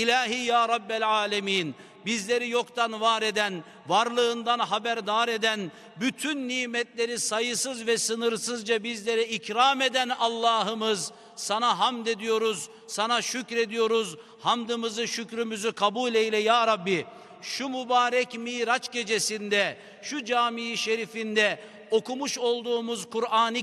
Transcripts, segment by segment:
İlahi ya Rabbel Alemin bizleri yoktan var eden, varlığından haberdar eden, bütün nimetleri sayısız ve sınırsızca bizlere ikram eden Allah'ımız sana hamd ediyoruz, sana şükrediyoruz. Hamdımızı, şükrümüzü kabul eyle ya Rabbi. Şu mübarek Miraç gecesinde, şu cami şerifinde okumuş olduğumuz Kur'an-ı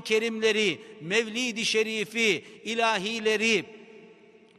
Kerimleri, Mevlid-i Şerifi, ilahileri,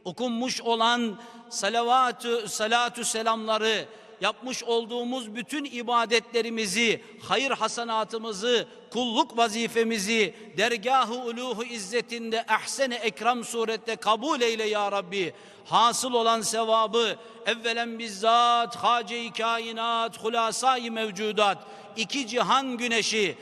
okunmuş olan salavatü salatu selamları yapmış olduğumuz bütün ibadetlerimizi, hayır hasanatımızı, kulluk vazifemizi dergah-ı uluhu izzetinde ahsen-i ekram surette kabul eyle ya Rabbi. Hasıl olan sevabı evvelen bizzat hace-i kainat, hulasai mevcudat, iki cihan güneşi,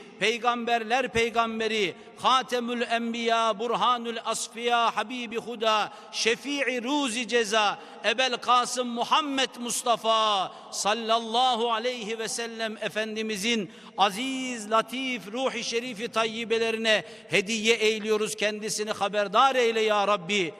peygamberler peygamberi, Hatemül Enbiya, Burhanül Asfiya, Habibi Huda, Şefii Ruzi Ceza, Ebel Kasım Muhammed Mustafa sallallahu aleyhi ve sellem Efendimizin aziz, latif, ruhi şerifi tayyibelerine hediye eyliyoruz. Kendisini haberdar eyle ya Rabbi.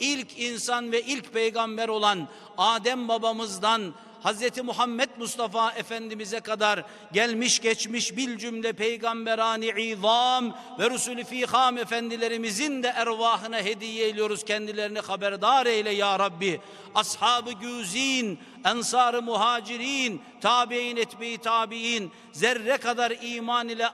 İlk insan ve ilk peygamber olan Adem babamızdan Hz. Muhammed Mustafa Efendimiz'e kadar gelmiş geçmiş bil cümle peygamberani izam ve Resulü fiham efendilerimizin de ervahına hediye ediyoruz. Kendilerini haberdar eyle ya Rabbi. Ashab-ı güzin, ensar-ı muhacirin, tabi'in etbi tabi'in, zerre kadar iman ile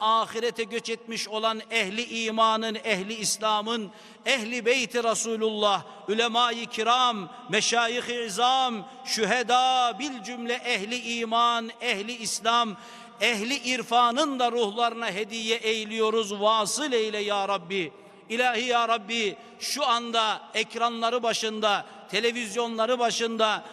ahirete göç etmiş olan ehli imanın, ehli İslam'ın, ehli beyti Resulullah, ulema-i kiram, meşayih-i izam, şüheda bil cümle ehli iman, ehli İslam, ehli irfanın da ruhlarına hediye eyliyoruz. Vasıl eyle ya Rabbi. İlahi ya Rabbi şu anda ekranları başında, televizyonları başında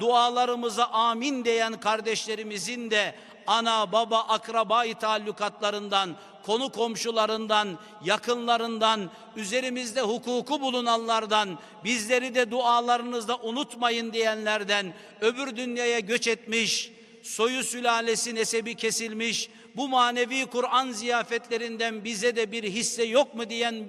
dualarımıza amin diyen kardeşlerimizin de ana, baba, akrabayı taallukatlarından, konu komşularından, yakınlarından, üzerimizde hukuku bulunanlardan, bizleri de dualarınızda unutmayın diyenlerden, öbür dünyaya göç etmiş, soyu sülalesi nesebi kesilmiş, bu manevi Kur'an ziyafetlerinden bize de bir hisse yok mu diyen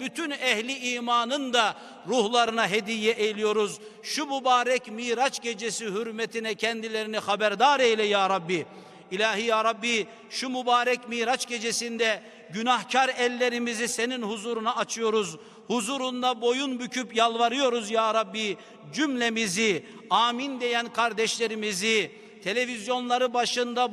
bütün ehli imanın da ruhlarına hediye eyliyoruz. Şu mübarek Miraç gecesi hürmetine kendilerini haberdar eyle ya Rabbi. İlahi ya Rabbi şu mübarek Miraç gecesinde günahkar ellerimizi senin huzuruna açıyoruz. Huzurunda boyun büküp yalvarıyoruz ya Rabbi. Cümlemizi, amin diyen kardeşlerimizi, televizyonları başında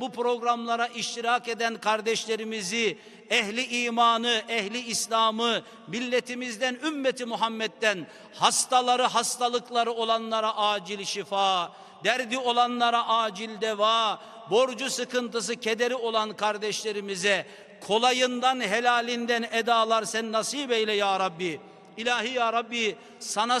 bu programlara iştirak eden kardeşlerimizi, ehli imanı, ehli İslam'ı, milletimizden, ümmeti Muhammed'den hastaları, hastalıkları olanlara acil şifa, derdi olanlara acil deva, borcu sıkıntısı, kederi olan kardeşlerimize kolayından, helalinden edalar sen nasip eyle ya Rabbi. İlahi ya Rabbi sana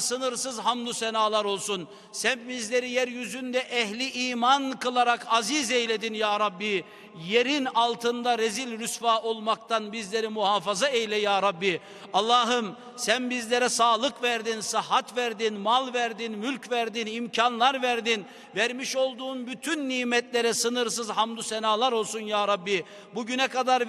sınırsız hamdü senalar olsun. Sen bizleri yeryüzünde ehli iman kılarak aziz eyledin ya Rabbi. Yerin altında rezil rüsva olmaktan bizleri muhafaza eyle ya Rabbi. Allah'ım sen bizlere sağlık verdin, sıhhat verdin, mal verdin, mülk verdin, imkanlar verdin. Vermiş olduğun bütün nimetlere sınırsız hamdü senalar olsun ya Rabbi. Bugüne kadar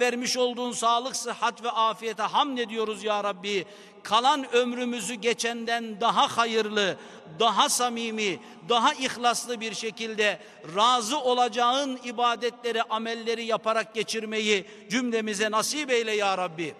vermiş olduğun sağlık, sıhhat ve afiyete hamd ediyoruz ya Rabbi kalan ömrümüzü geçenden daha hayırlı, daha samimi, daha ihlaslı bir şekilde razı olacağın ibadetleri, amelleri yaparak geçirmeyi cümlemize nasip eyle ya Rabbi.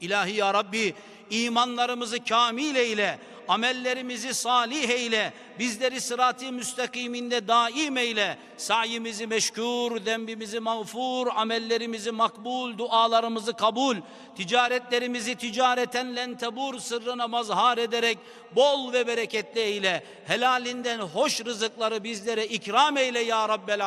İlahi ya Rabbi imanlarımızı kamil eyle, amellerimizi salih eyle, bizleri sırat-ı müstakiminde daim eyle, sayimizi meşkur, dembimizi mağfur, amellerimizi makbul, dualarımızı kabul, ticaretlerimizi ticareten lentebur sırrına mazhar ederek bol ve bereketli eyle, helalinden hoş rızıkları bizlere ikram eyle ya Rabbel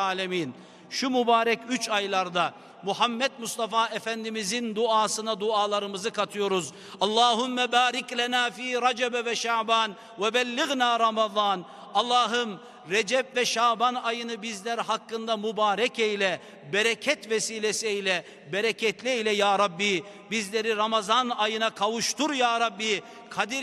Alemin. Şu mübarek üç aylarda Muhammed Mustafa Efendimizin duasına dualarımızı katıyoruz. Allahümme barik lena fi Recebe ve Şaban ve belligna Ramazan. Allah'ım Recep ve Şaban ayını bizler hakkında mübarek eyle, bereket vesilesi eyle, bereketli eyle ya Rabbi. Bizleri Ramazan ayına kavuştur ya Rabbi. Kadir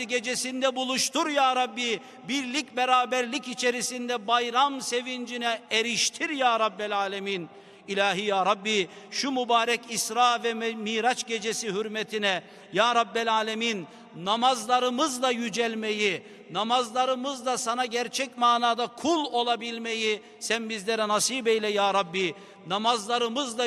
gecesinde buluştur ya Rabbi. Birlik beraberlik içerisinde bayram sevincine eriştir ya Rabbel Alemin. İlahi ya Rabbi şu mübarek İsra ve Miraç gecesi hürmetine ya Rabbel Alemin namazlarımızla yücelmeyi, namazlarımızla sana gerçek manada kul olabilmeyi sen bizlere nasip eyle ya Rabbi. Namazlarımızla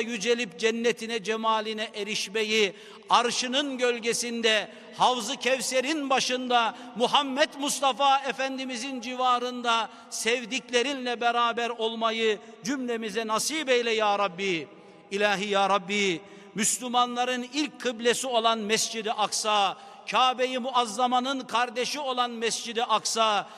yücelip cennetine, cemaline erişmeyi, arşının gölgesinde, Havz-ı Kevser'in başında, Muhammed Mustafa Efendimizin civarında sevdiklerinle beraber olmayı cümlemize nasip eyle ya Rabbi. İlahi ya Rabbi, Müslümanların ilk kıblesi olan Mescid-i Aksa, Kabe-i Muazzama'nın kardeşi olan Mescid-i Aksa,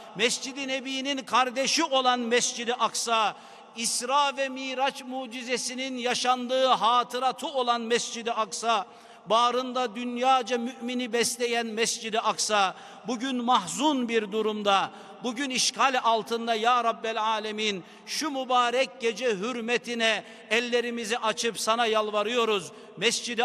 Mescid-i Nebi'nin kardeşi olan Mescid-i Aksa, İsra ve Miraç mucizesinin yaşandığı hatıratı olan Mescid-i Aksa, bağrında dünyaca mümini besleyen Mescid-i Aksa, bugün mahzun bir durumda, bugün işgal altında ya Rabbel Alemin, şu mübarek gece hürmetine ellerimizi açıp sana yalvarıyoruz. Mescid-i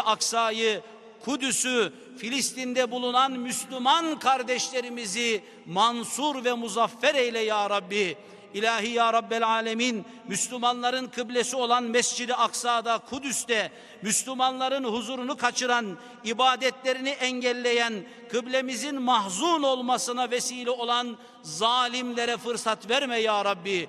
Aksa'yı Kudüs'ü, Filistin'de bulunan Müslüman kardeşlerimizi mansur ve muzaffer eyle ya Rabbi. İlahi ya Rabbel Alemin, Müslümanların kıblesi olan Mescid-i Aksa'da, Kudüs'te, Müslümanların huzurunu kaçıran, ibadetlerini engelleyen, kıblemizin mahzun olmasına vesile olan zalimlere fırsat verme ya Rabbi.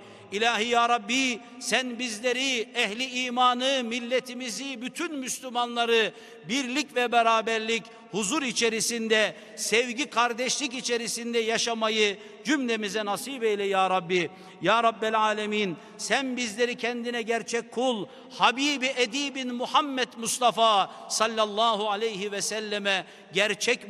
İlahi ya Rabbi sen bizleri, ehli imanı, milletimizi, bütün Müslümanları birlik ve beraberlik, huzur içerisinde, sevgi, kardeşlik içerisinde yaşamayı cümlemize nasip eyle ya Rabbi. Ya Rabbel Alemin sen bizleri kendine gerçek kul, Habibi Edibin Muhammed Mustafa sallallahu aleyhi ve selleme gerçek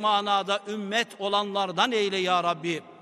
manada ümmet olanlardan eyle ya Rabbi.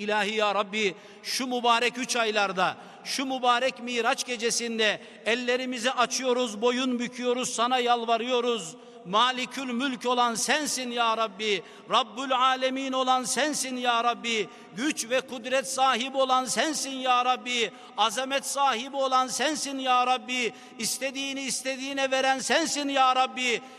İlahi ya Rabbi şu mübarek üç aylarda şu mübarek Miraç gecesinde ellerimizi açıyoruz, boyun büküyoruz, sana yalvarıyoruz. Malikül mülk olan sensin ya Rabbi. Rabbül alemin olan sensin ya Rabbi. Güç ve kudret sahibi olan sensin ya Rabbi. Azamet sahibi olan sensin ya Rabbi. İstediğini istediğine veren sensin ya Rabbi.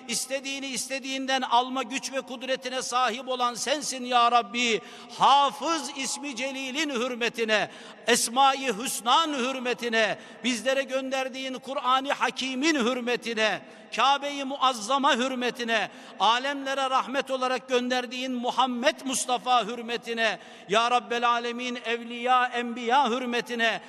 İstediğini istediğinden alma güç ve kudretine sahip olan sensin ya Rabbi. Hafız ismi celilin hürmetine, Esma-i Hüsnan hürmetine, bizlere gönderdiğin Kur'an-ı Hakim'in hürmetine, Kabe-i Muazzama hürmetine, alemlere rahmet olarak gönderdiğin Muhammed Mustafa hürmetine, Ya Rabbel Alemin evliya, enbiya hürmetine,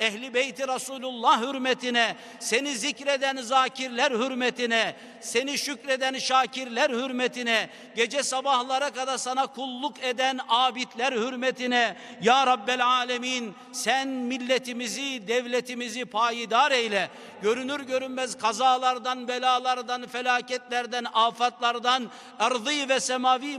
ehli beyti Resulullah hürmetine, seni zikreden zakirler hürmetine, seni şükreden şakirler hürmetine, gece sabahlara kadar sana kulluk eden abidler hürmetine, Ya Rabbel Alemin sen milletimizi, devletimizi payidar eyle. Görünür görünmez kazalardan, belalardan, felaketlerden, afatlardan, ardı ve semavi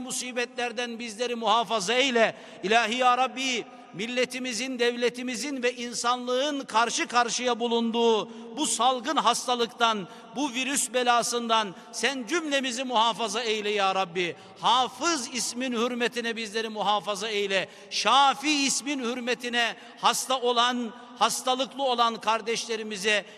musibetlerden bizleri muhafaza eyle. İlahi ya Rabbi milletimizin, devletimizin ve insanlığın karşı karşıya bulunduğu bu salgın hastalıktan, bu virüs belasından sen cümlemizi muhafaza eyle ya Rabbi. Hafız ismin hürmetine bizleri muhafaza eyle. Şafi ismin hürmetine hasta olan, hastalıklı olan kardeşlerimize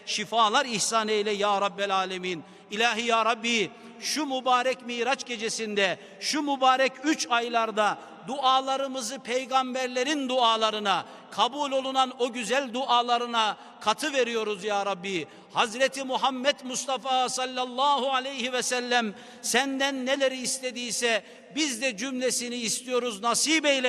şifalar ihsan eyle ya Rabbel Alemin. İlahi ya Rabbi şu mübarek Miraç gecesinde, şu mübarek üç aylarda dualarımızı peygamberlerin dualarına, kabul olunan o güzel dualarına katı veriyoruz ya Rabbi. Hazreti Muhammed Mustafa sallallahu aleyhi ve sellem senden neleri istediyse biz de cümlesini istiyoruz nasip eyle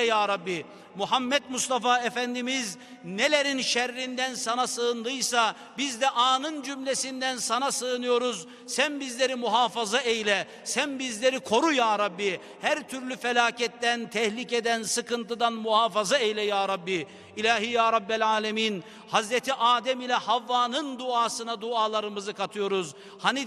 ya Rabbi. Muhammed Mustafa Efendimiz nelerin şerrinden sana sığındıysa biz de anın cümlesinden sana sığınıyoruz. Sen bizleri muhafaza eyle. Sen bizleri koru ya Rabbi. Her türlü felaketten, tehlikeden, sıkıntıdan muhafaza eyle ya Rabbi. İlahi ya Rabbel Alemin Hazreti Adem ile Havva'nın duasına dualarımızı katıyoruz. Hani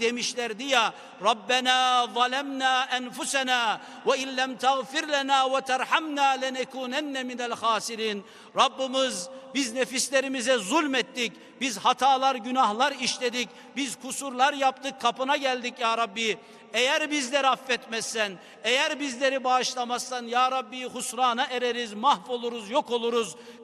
demişlerdi ya Rabbena zalemna enfusena ve illem tağfir lena ve terhamna lenekunenne minel hasirin. Rabbimiz biz nefislerimize zulmettik. Biz hatalar, günahlar işledik. Biz kusurlar yaptık. Kapına geldik ya Rabbi. Eğer bizleri affetmezsen, eğer bizleri bağışlamazsan ya Rabbi husrana ereriz, mahvoluruz, yok oluruz.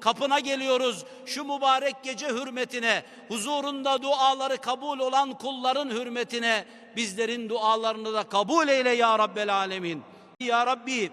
Kapına geliyoruz. Şu mübarek gece hürmetine, huzurunda duaları kabul olan kulların hürmetine bizlerin dualarını da kabul eyle ya Rabbel Alemin. Ya Rabbi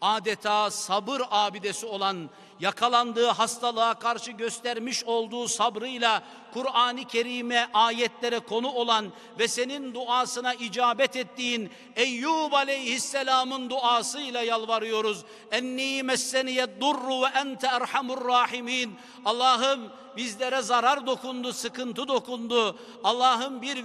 adeta sabır abidesi olan yakalandığı hastalığa karşı göstermiş olduğu sabrıyla Kur'an-ı Kerim'e ayetlere konu olan ve senin duasına icabet ettiğin Eyyub aleyhisselamın duasıyla yalvarıyoruz. Enni messeniyed durru ve ente erhamur rahimin. Allah'ım bizlere zarar dokundu, sıkıntı dokundu. Allah'ım bir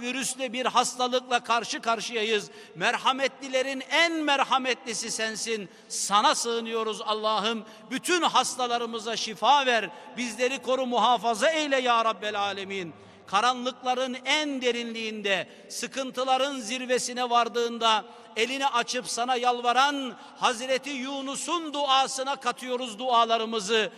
virüsle, bir hastalıkla karşı karşıyayız. Merhametlilerin en merhametlisi sensin. Sana sığınıyoruz Allah'ım. Bütün hastalarımıza şifa ver. Bizleri koru muhafaza eyle ya Rabbel Alemin karanlıkların en derinliğinde, sıkıntıların zirvesine vardığında elini açıp sana yalvaran Hazreti Yunus'un duasına katıyoruz dualarımızı.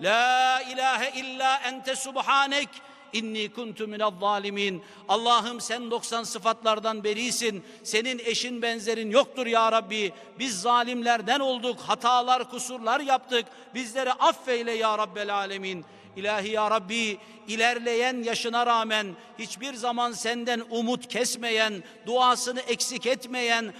La ilahe illa ente subhanek İnni kuntu minel zalimin. Allah'ım sen 90 sıfatlardan berisin. Senin eşin benzerin yoktur ya Rabbi. Biz zalimlerden olduk. Hatalar, kusurlar yaptık. Bizleri affeyle ya Rabbel alemin. İlahi ya Rabbi ilerleyen yaşına rağmen hiçbir zaman senden umut kesmeyen, duasını eksik etmeyen,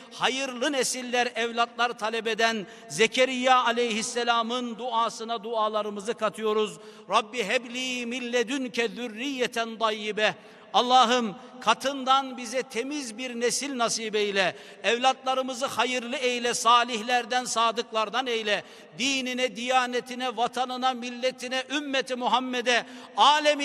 hayırlı nesiller, evlatlar talep eden Zekeriya aleyhisselamın duasına dualarımızı katıyoruz. Rabbi hebli milledünke zürriyeten dayyibe. Allah'ım katından bize temiz bir nesil nasip eyle. Evlatlarımızı hayırlı eyle, salihlerden, sadıklardan eyle. Dinine, diyanetine, vatanına, milletine, ümmeti Muhammed'e, alemi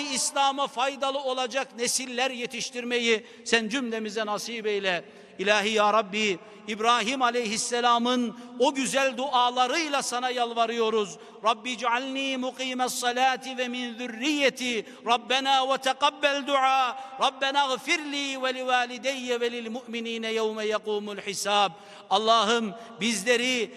İslam'a faydalı olacak nesiller yetiştirmeyi sen cümlemize nasip eyle. İlahi ya Rabbi İbrahim Aleyhisselam'ın o güzel dualarıyla sana yalvarıyoruz. Rabbi cealni mukimes salati ve min zürriyeti. Rabbena ve tekabbel dua. Rabbena gfirli ve li valideyye ve lil mu'minine yevme yekumul hisab. Allah'ım bizleri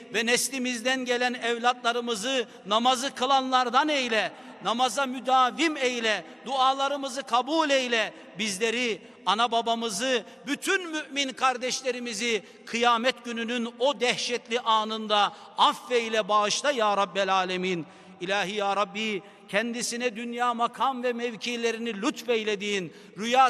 ve neslimizden gelen evlatlarımızı namazı kılanlardan eyle namaza müdavim eyle, dualarımızı kabul eyle. Bizleri, ana babamızı, bütün mümin kardeşlerimizi kıyamet gününün o dehşetli anında affeyle bağışla ya Rabbel Alemin. İlahi ya Rabbi kendisine dünya makam ve mevkilerini lütfeylediğin, rüya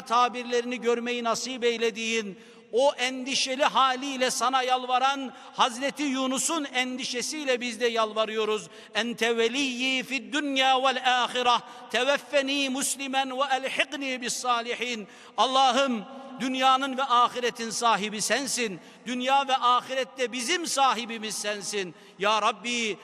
tabirlerini görmeyi nasip eylediğin, o endişeli haliyle sana yalvaran Hazreti Yunus'un endişesiyle biz de yalvarıyoruz. Ente veliyyi fid dünya vel ahireh. Teveffeni muslimen ve elhiqni bis salihin. Allah'ım dünyanın ve ahiretin sahibi sensin. Dünya ve ahirette bizim sahibimiz sensin. Ya Rabbi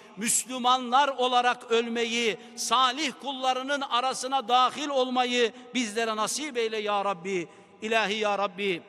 Müslümanlar olarak ölmeyi, salih kullarının arasına dahil olmayı bizlere nasip eyle ya Rabbi. İlahi ya Rabbi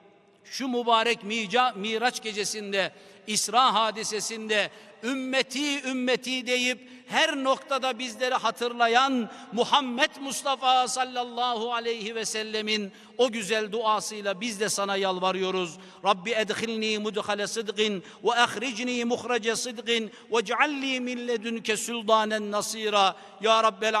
şu mübarek mica, Miraç gecesinde, İsra hadisesinde ümmeti ümmeti deyip her noktada bizleri hatırlayan Muhammed Mustafa sallallahu aleyhi ve sellemin o güzel duasıyla biz de sana yalvarıyoruz. Rabbi edhilni mudhale sıdgin ve ahricni muhrace sıdgin ve cealli min ledünke sultanen nasira. Ya Rabbel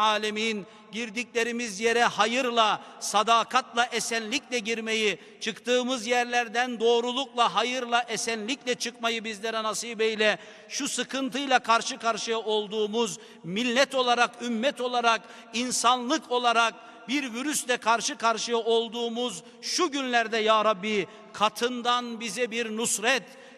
alemin girdiklerimiz yere hayırla, sadakatla, esenlikle girmeyi, çıktığımız yerlerden doğrulukla, hayırla, esenlikle çıkmayı bizlere nasip eyle. Şu sıkıntıyla karşı karşıya olduğumuz millet olarak, ümmet olarak, insanlık olarak bir virüsle karşı karşıya olduğumuz şu günlerde ya Rabbi katından bize bir nusret,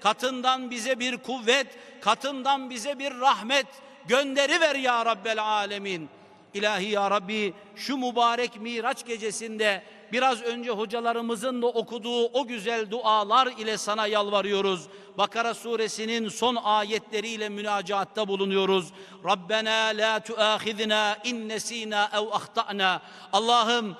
katından bize bir kuvvet, katından bize bir rahmet gönderi ver ya Rabbel alemin. İlahi ya Rabbi şu mübarek Miraç gecesinde biraz önce hocalarımızın da okuduğu o güzel dualar ile sana yalvarıyoruz. Bakara suresinin son ayetleriyle münacatta bulunuyoruz. Rabbena la tuahizna in nesina ev ahtana. Allah'ım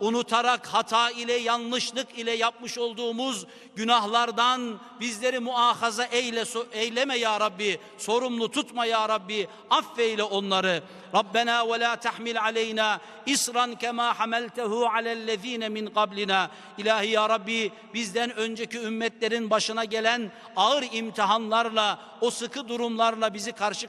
unutarak hata ile yanlışlık ile yapmış olduğumuz günahlardan bizleri muahaza eyle eyleme ya Rabbi. Sorumlu tutma ya Rabbi. Affeyle onları. Rabbena ve la tahmil aleyna isran kema hameltehu alellezine min qablina. İlahi ya Rabbi bizden önceki ümmetlerin başına gelen ağır imtihanlarla o sıkı durumlarla bizi karşı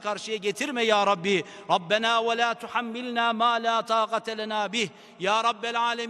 karşıya getirme ya Rabbi. Rabbena ve la tuhammilna ma la taqate lena bih. Ya Rabbel alemin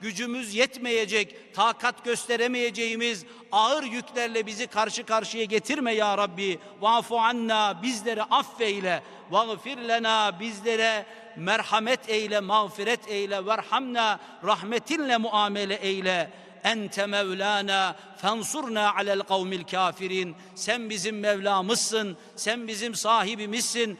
gücümüz yetmeyecek, takat gösteremeyeceğimiz ağır yüklerle bizi karşı karşıya getirme ya Rabbi. Vafu anna bizleri affeyle. Vagfir lena bizlere merhamet eyle, mağfiret eyle. Verhamna rahmetinle muamele eyle. Ente mevlana fansurna alel kavmil kafirin. Sen bizim Mevlamızsın, sen bizim sahibimizsin.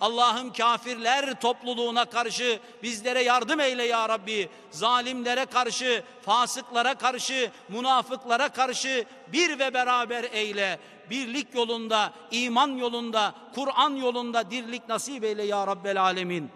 Allah'ım kafirler topluluğuna karşı bizlere yardım eyle ya Rabbi. Zalimlere karşı, fasıklara karşı, münafıklara karşı bir ve beraber eyle. Birlik yolunda, iman yolunda, Kur'an yolunda dirlik nasip eyle ya Rabbel alemin.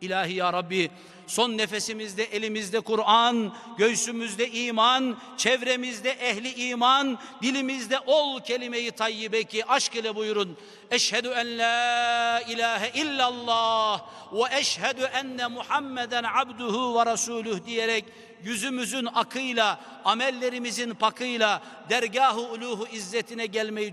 İlahi ya Rabbi son nefesimizde elimizde Kur'an, göğsümüzde iman, çevremizde ehli iman, dilimizde ol kelime-i tayyibe ki aşk ile buyurun. Eşhedü en la ilahe illallah ve eşhedü enne Muhammeden abduhu ve resuluh diyerek yüzümüzün akıyla, amellerimizin pakıyla dergah-ı uluhu izzetine gelmeyi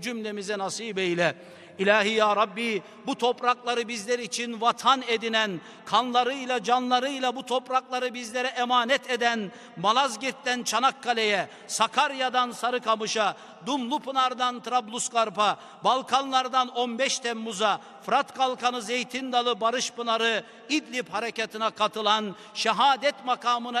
cümlemize nasip eyle. İlahi ya Rabbi bu toprakları bizler için vatan edinen, kanlarıyla canlarıyla bu toprakları bizlere emanet eden Malazgirt'ten Çanakkale'ye, Sakarya'dan Sarıkamış'a, Dumlupınar'dan Trablusgarp'a, Balkanlardan 15 Temmuz'a, Fırat Kalkanı, Zeytin Dalı, Barış Pınarı, İdlib harekatına katılan, şehadet makamına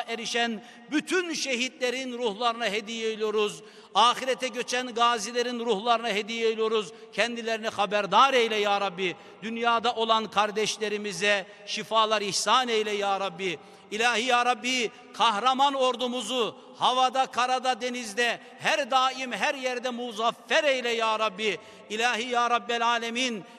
erişen bütün şehitlerin ruhlarına hediye ediyoruz. Ahirete göçen gazilerin ruhlarına hediye ediyoruz. Kendilerini haberdar eyle ya Rabbi. Dünyada olan kardeşlerimize şifalar ihsan eyle ya Rabbi. İlahi ya Rabbi kahraman ordumuzu havada, karada, denizde her daim her yerde muzaffer eyle ya Rabbi. İlahi ya Rabbel alemin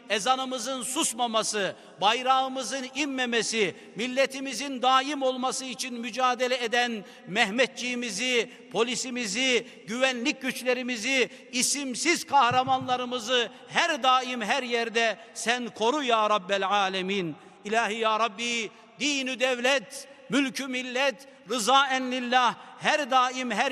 ezanımızın susmaması, bayrağımızın inmemesi, milletimizin daim olması için mücadele eden Mehmetçiğimizi, polisimizi, güvenlik güçlerimizi, isimsiz kahramanlarımızı her daim her yerde sen koru ya Rabbel alemin. İlahi ya Rabbi dinü devlet, mülkü millet, rızaen lillah her daim her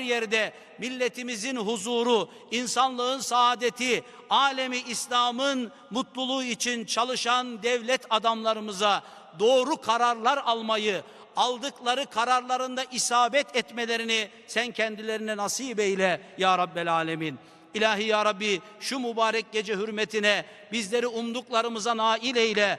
yerde milletimizin huzuru, insanlığın saadeti, alemi İslam'ın mutluluğu için çalışan devlet adamlarımıza doğru kararlar almayı, aldıkları kararlarında isabet etmelerini sen kendilerine nasip eyle ya Rabbel Alemin. İlahi ya Rabbi şu mübarek gece hürmetine bizleri umduklarımıza nail eyle,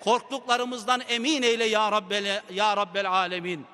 korktuklarımızdan emin eyle ya Rabbel, ya Rabbel Alemin.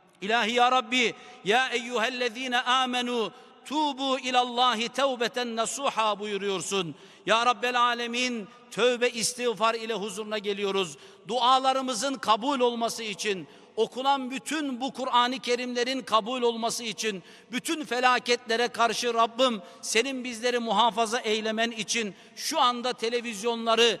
İlahi ya Rabbi ya eyyühellezine amenu tubu ilallahi tevbeten nasuha buyuruyorsun. Ya Rabbel Alemin tövbe istiğfar ile huzuruna geliyoruz. Dualarımızın kabul olması için okunan bütün bu Kur'an-ı Kerimlerin kabul olması için bütün felaketlere karşı Rabbim senin bizleri muhafaza eylemen için şu anda televizyonları,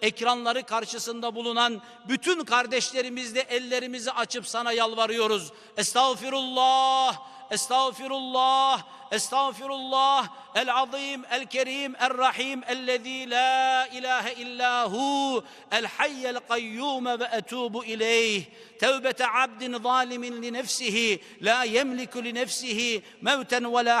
ekranları karşısında bulunan bütün kardeşlerimizle ellerimizi açıp sana yalvarıyoruz. Estağfirullah, استغفر الله استغفر الله العظيم الكريم الرحيم الذي لا إله إلا هو الحي القيوم وأتوب إليه. توبة عبد ظالم لنفسه لا يملك لنفسه موتا ولا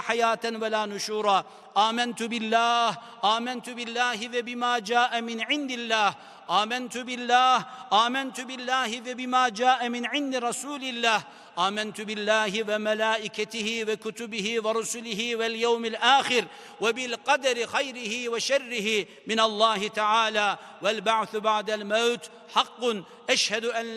حياة ولا نشورا. آمنت بالله آمنت بالله وبما جاء من عند الله. آمنت بالله آمنت بالله وبما جاء من عند رسول الله. آمنت بالله وملائكته وكتبه ورسله واليوم الآخر وبالقدر خيره وشره من الله تعالى والبعث بعد الموت hakkun. Eşhedü en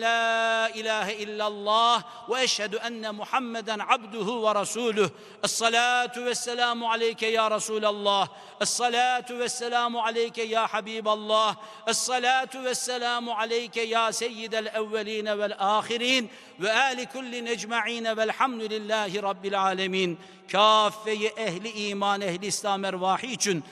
la ilahe illallah ve eşhedü enne Muhammeden abduhu ve rasuluh. Es-salatu ve selamu aleyke ya Resulallah. Es-salatu ve selamu aleyke ya Habiballah. Es-salatu ve selamu aleyke ya seyyidel evveline vel ahirin ve ali kullin ecma'ine velhamdülillahi rabbil alemin. Kafeyi ehli iman, ehli İslam ervahı için,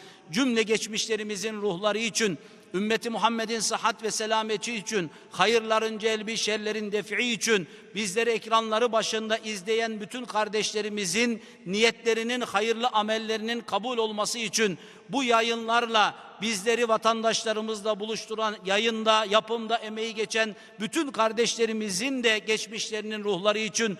cümle geçmişlerimizin ruhları için, ümmeti Muhammed'in sıhhat ve selameti için, hayırların celbi, şerlerin defi için, bizleri ekranları başında izleyen bütün kardeşlerimizin niyetlerinin, hayırlı amellerinin kabul olması için bu yayınlarla bizleri vatandaşlarımızla buluşturan yayında, yapımda emeği geçen bütün kardeşlerimizin de geçmişlerinin ruhları için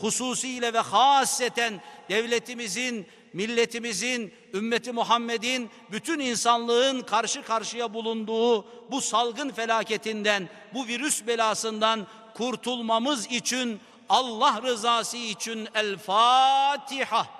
hususiyle ve haseten devletimizin, milletimizin, ümmeti Muhammed'in, bütün insanlığın karşı karşıya bulunduğu bu salgın felaketinden, bu virüs belasından kurtulmamız için Allah rızası için El Fatiha.